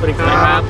สวัสดีคสวัสดีรัครับบ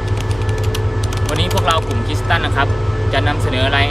วันนี้พวกเรากลุ่มคริสตันนะครับ จะนำเสนอราย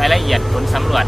รายละเอียดผลสำรวจ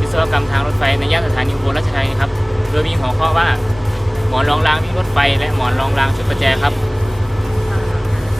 วิศวกรรมทางรถไฟในย่านสถานีอุบลราชธานีครับ โดยมีหัวข้อว่าหมอนรองรางวิ่งรถไฟ และหมอนรองรางชุดประแจครับ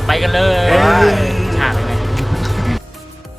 ไปกันเลยฉากเลย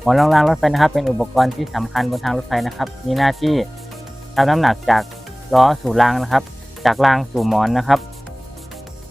หมอนรองรางรถไฟนะครับ เป็นอุปกรณ์ที่สำคัญบนทางรถไฟนะครับ มีหน้าที่รับน้ำหนักจากล้อสู่รางนะครับ จากรางสู่หมอนนะครับ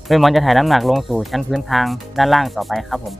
โดยหมอนจะถ่ายน้ำหนักลงสู่ชั้นพื้นทางด้านล่างต่อไปครับผม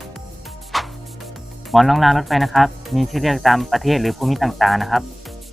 หมอนรองรางรถไฟนะครับ มีชื่อเรียกตามประเทศหรือภูมิต่างๆนะครับ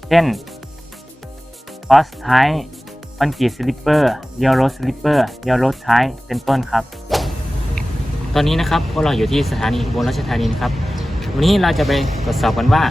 เช่นคอสไทคอนกรีตสลิปเปอร์เรียวโรสสลิปเปอร์เรียวโรสไทเป็นต้นครับ ตอนนี้นะครับพวกเราอยู่ที่สถานีบลราชธานีนครับ วันนี้เราจะไปตรวจสอบกันว่า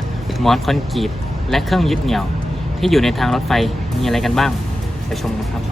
หมอนคอนกรีตและเครื่องยึดเหนี่ยว ที่อยู่ในทางรถไฟมีอะไรกันบ้าง ไปชมกันครับ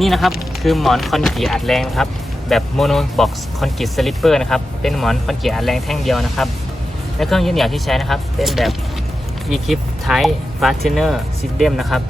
นี่นะครับคือหมอนคอนกรีตอัดแรงครับ แบบโมโนบ็อกซ์คอนกรีตสลิปเปอร์นะครับ เป็นหมอนคอนกรีตอัดแรงแท่งเดียวนะครับ และเครื่องยึดเหนี่ยวที่ใช้นะครับ เป็นแบบ e k i p Type Fastener System นะครับ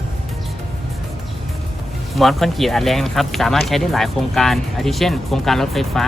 หมอนคอนกรีตอัดแรงนะครับ สามารถใช้ได้หลายโครงการอาทิเช่น โครงการรถไฟฟ้า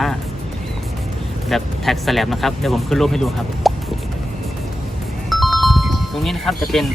แบบแท็กสแลบนะครับ เดี๋ยวผมขึ้นรูปให้ดูครับ ตรงนี้นะครับจะเป็น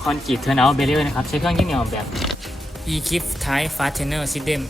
คอนกรีตเทอร์น t เบเ r อร์นะครับ ใช้เครื่องยึดเหนี่ยวแบบ e k i p Type Fastener System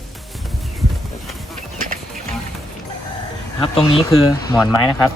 ครับตรงนี้คือหมอนไม้นะครับ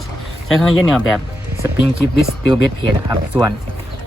ใช้เครื่องยึดเหนี่ยวแบบ Spring Grip Distribute Plate นะครับ ส่วน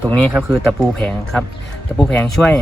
ตรงนี้ครับคือตะปูแผงครับ ตะปูแผงช่วย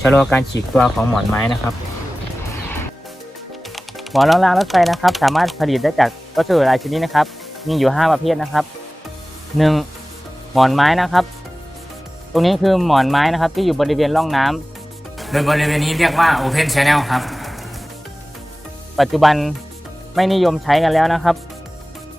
ชะลอการฉีกตัวของหมอนไม้นะครับ หมอนรองรางรถไฟนะครับ สามารถผลิตได้จากวัสดุหลายชนิดนะครับ มีอยู่ 5 ประเภทนะครับ 1. หมอนไม้นะครับ ตรงนี้คือหมอนไม้นะครับ ที่อยู่บริเวณร่องน้ำ โดยบริเวณนี้เรียกว่า Open Channel ครับ ปัจจุบันไม่นิยมใช้กันแล้วนะครับ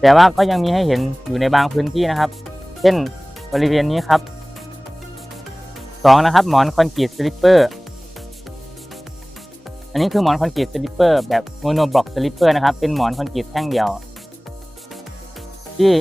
แต่ว่าก็ยังมีให้เห็นอยู่ในบางพื้นที่นะครับ เช่นบริเวณนี้ครับสองนะครับหมอนคอนกรีตสลิปเปอร์อันนี้คือหมอนคอนกรีตสลิปเปอร์แบบโมโนบล็อกสลิปเปอร์นะครับ เป็นหมอนคอนกรีตแท่งเดียว ที่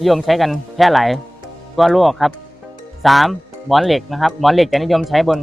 นิยมใช้กันแพร่หลายทั่วโลกครับสามหมอนเหล็กนะครับ หมอนเหล็กจะนิยมใช้บน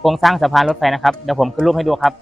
โครงสร้างสะพานรถไฟนะครับเดี๋ยวผมขึ้นรูปให้ดูครับ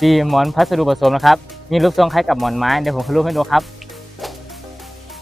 สี่หมอนพัสดุผสมนะครับมีรูปทรงคล้ายกับหมอนไม้เดี๋ยวผมขึ้นรูปให้ดูครับ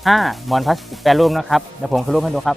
ห้าหมอนพลาสติกแปรรูปนะครับเดี๋ยวผมขึ้นรูปให้ดูครับ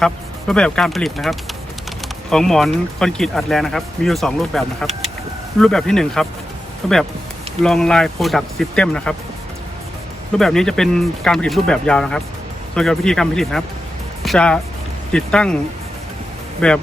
ครับรูปแบบการผลิตนะครับ ของหมอนคอนกรีตอัดแรงนะครับ มีอยู่ 2 รูปแบบนะครับ รูปแบบที่1ครับรูปแบบ long line product system นะครับ รูปแบบนี้จะเป็นการผลิตรูปแบบยาวนะครับ ส่วนกับวิธีการผลิตนะครับ จะ ติดตั้งแบบ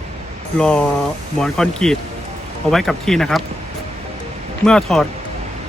หล่อหมอนคอนกรีตเอาไว้กับที่นะครับ เมื่อถอด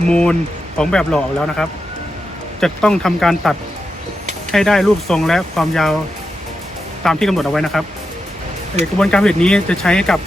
มูลของแบบหล่อออกแล้วนะครับ จะต้องทำการตัดให้ได้รูปทรงและความยาวตามที่กำหนดเอาไว้นะครับกระบวนการผลิตนี้จะใช้กับ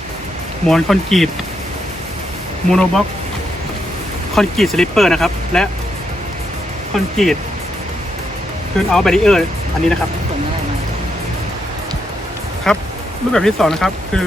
หมอนคอนกรีตโมโนบ็อกคอนกรีตสลิปเปอร์นะครับ และคอนกรีตเทิร์นเอาท์แบรีเออร์อันนี้นะครับ ครับ รูปแบบที่สองนะครับ คือ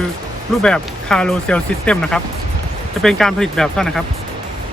รูปแบบคาร์โ s เซลซิสเต็มนะครับ จะเป็นการผลิตแบบสั้นนะครับ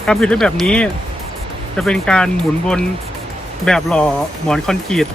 การผลิตรูปแบบนี้ จะเป็นการหมุนบนแบบหล่อหมอนคอนกรีต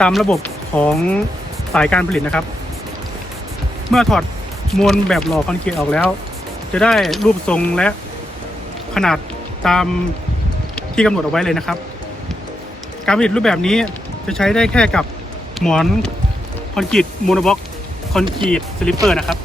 ตามระบบของสายการผลิตนะครับ เมื่อถอดมวลแบบหล่อคอนกรีตออกแล้ว จะได้รูปทรงและขนาดตามที่กำหนดเอาไว้เลยนะครับ การผลิตรูปแบบนี้จะใช้ได้แค่กับหมอน คอนกรีตโมโนบ็อกคอนกรีตสลิปเปอร์นะครับ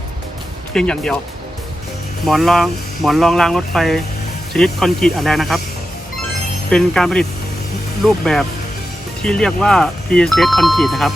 เพียงอย่างเดียว หมอนรองหมอนรองรางรถไฟชนิดคอนกรีตอัดแรงนะครับ เป็นการผลิตรูปแบบที่เรียกว่า p s d Concrete นะครับ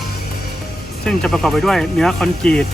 ซึ่งจะประกอบไปด้วยเนื้อคอนกรีต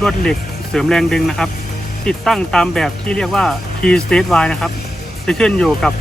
ลวดเหล็กเสริมแรงดึงนะครับ ติดตั้งตามแบบที่เรียกว่า p s d Y นะครับจะขึ้นอยู่กับ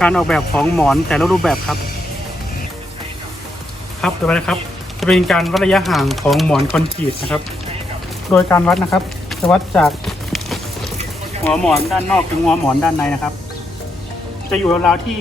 การออกแบบของหมอนแต่ละรูปแบบครับ ครับต่อไปนะครับ จะเป็นการวัดระยะห่างของหมอนคอนกรีตนะครับ โดยการวัดนะครับ จะวัดจากหัวหมอนด้านนอกถึงหัวหมอนด้านในนะครับ จะอยู่ราวๆที่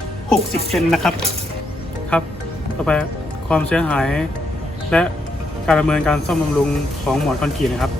60เซนนะครับครับต่อไปความเสียหายและการดำเนินการซ่อมบำรุงของหมอนคอนกรีตนะครับ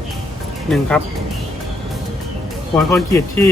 หนึ่งครับหมอนคอนกรีตที่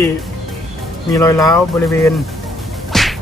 มีรอยร้าวบริเวณ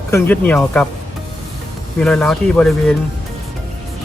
เครื่องยึดเหนี่ยวกับ มีรอยร้าวที่บริเวณ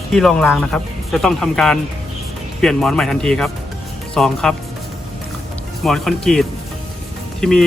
ที่รองรางนะครับ จะต้องทำการเปลี่ยนหมอนใหม่ทันทีครับสองครับ หมอนคอนกรีตที่มี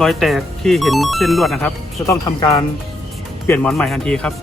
รอยแตกที่เห็นเส้นลวดนะครับ จะต้องทำการเปลี่ยนหมอนใหม่ทันทีครับ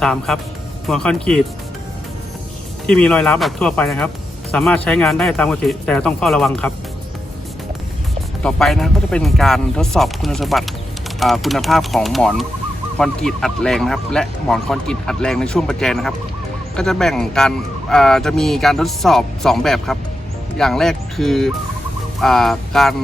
สามครับ หมอนคอนกรีตที่มีรอยร้าวแบบทั่วไปนะครับ สามารถใช้งานได้ตามปกติแต่ต้องเฝ้าระวังครับ ต่อไปนะก็จะเป็นการทดสอบคุณสมบัติอ่าคุณภาพของหมอน คอนกรีตอัดแรงนะครับ และหมอนคอนกรีตอัดแรงในช่วงประแจนะครับ ก็จะแบ่งการจะมีการทดสอบ 2 แบบครับ อย่างแรกคืออการ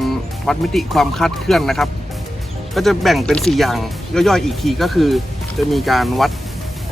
วัดมิติความคาดเคลื่อนนะครับ ก็จะแบ่งเป็น 4 อย่างย่อยๆอีกทีก็คือ จะมีการวัด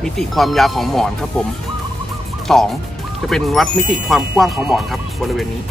มิติความยาวของหมอนครับผม 2 จะเป็นวัดมิติความกว้างของหมอนครับบริเวณนี้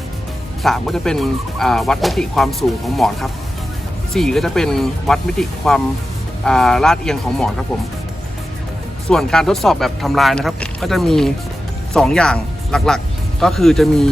สามก็จะเป็นวัดมิติความสูงของหมอนครับสี่ก็จะเป็นวัดมิติความ ลาดเอียงของหมอนครับผม ส่วนการทดสอบแบบทำลายนะครับ ก็จะมี 2 อย่างหลักๆ ก็คือจะมี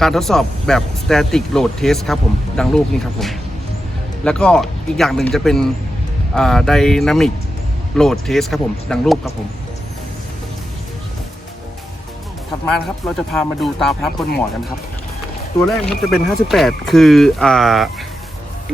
การทดสอบแบบ static load test ครับผม ดังรูปนี้ครับผม แล้วก็อีกอย่างหนึ่งจะเป็นอ่า dynamic load test ครับผม ดังรูปครับผม ถัดมานะครับเราจะพามาดูตาพับบนหมอนกันครับ ตัวแรกครับจะเป็น 58 คืออ่า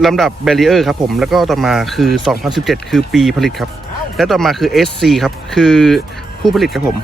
ลำดับ Barrier ครับผมแล้วก็ต่อมาคือ 2017 คือปีผลิตครับ และต่อมาคือ SC ครับคือผู้ผลิตครับผม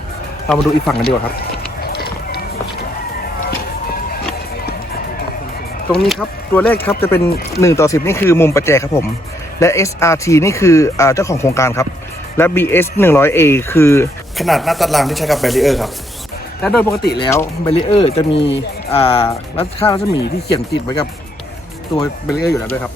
เรามาดูอีกฝั่งกันดีกว่าครับ ตรงนี้ครับตัวเลขครับจะเป็น 1 ต่อ 10 นี่คือมุมประแจครับผม และ SRT นี่คืออเจ้าของโครงการครับ และ BS 100A คือขนาดหน้าตัดรางที่ใช้กับ Barrier ครับและโดยปกติแล้ว Barrier จะมีอ่ารัศค่ารัศมีที่เขียนติดไว้กับ ตัว Barrier อยู่แล้วด้วยครับ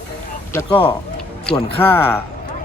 แล้วก็ส่วนค่า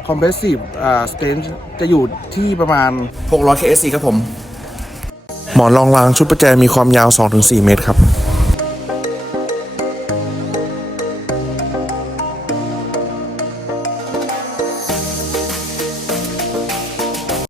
Compressive อ่า Strength จะอยู่ที่ประมาณ 600 KSC ครับผม หมอนรองรางชุดประแจมีความยาว 2-4 เมตรครับ